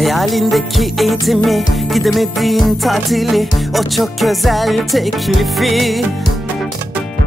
Hayalindeki eğitimi Gidemediğin tatili O çok özel teklifi.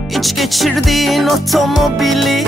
İç geçirdiğin otomobili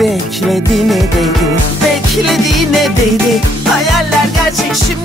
Beklediğine değdi Beklediğine değdi. Hayaller gerçek şimdi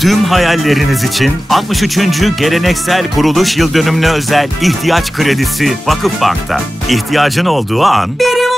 Tüm hayalleriniz için 63. Geleneksel Kuruluş Yıl Dönümüne özel ihtiyaç kredisi Vakıfbank'ta. İhtiyacın olduğu an Benim